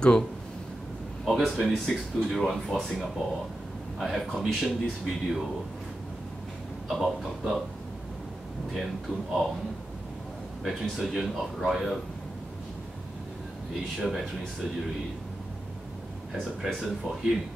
Go. August 26, 2014, Singapore, I have commissioned this video about Dr. Thein Tun Aung, veteran surgeon of Royal Asia Veterinary Surgery, as a present for him.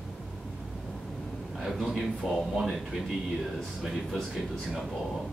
I have known him for more than 20 years when he first came to Singapore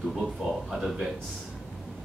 to work for other vets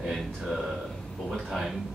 and uh, over time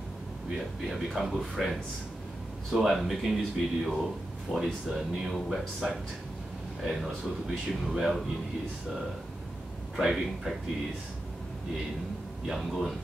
we have, we have become good friends. So I'm making this video for his uh, new website and also to wish him well in his uh, driving practice in Yangon.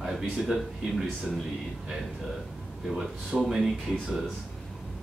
I visited him recently and uh, there were so many cases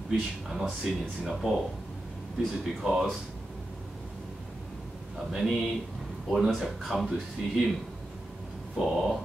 which are not seen in Singapore. This is because uh, many owners have come to see him for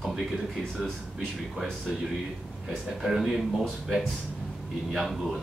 complicated cases which require surgery as apparently most vets in Yangon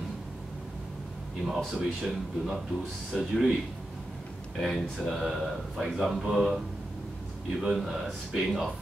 in my observation do not do surgery. And uh, for example even uh, spaying of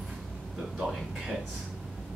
the dog and cats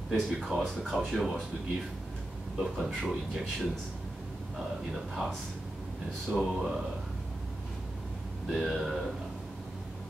that's because the culture was to give birth control injections uh, in the past. And so uh, the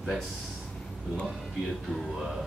vets do not appear to uh,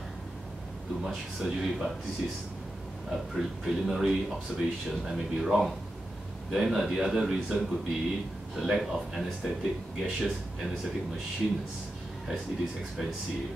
do much surgery, but this is a pre preliminary observation. I may be wrong. Then uh, the other reason could be the lack of anesthetic, gaseous anesthetic machines, as it is expensive.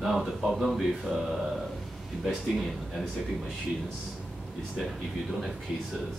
Now the problem with uh, investing in anesthetic machines is that if you don't have cases,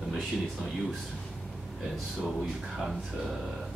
the machine is not used, and so you can't uh,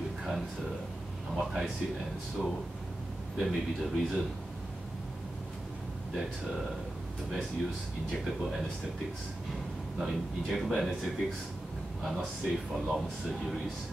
you can't uh, amortize it, and so that may be the reason that uh, the best use injectable anesthetics. Now, in, injectable anesthetics are not safe for long surgeries,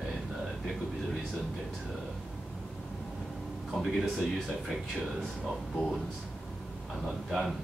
and uh, that could be the reason that uh, complicated surgeries like fractures of bones are not done.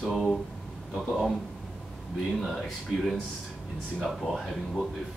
So, Dr. Aung, being uh, experienced in Singapore, having worked with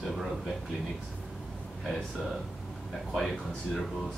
several vet clinics, has uh, acquired considerable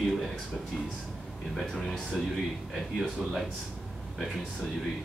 skill and expertise in veterinary surgery and he also likes veterinary surgery.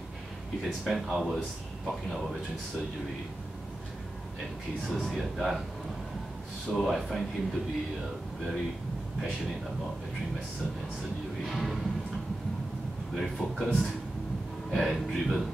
He can spend hours talking about veterinary surgery and cases he had done. So I find him to be uh, very passionate about veterinary medicine and surgery. Very focused and driven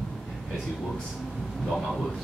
as he works long hours.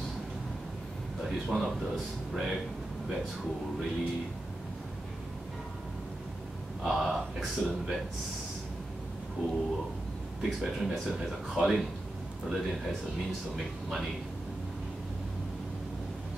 Uh, he's one of those rare vets who really excellent vets who takes veterinary medicine as a calling rather than as a means to make money.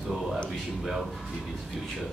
So I wish him well in his future.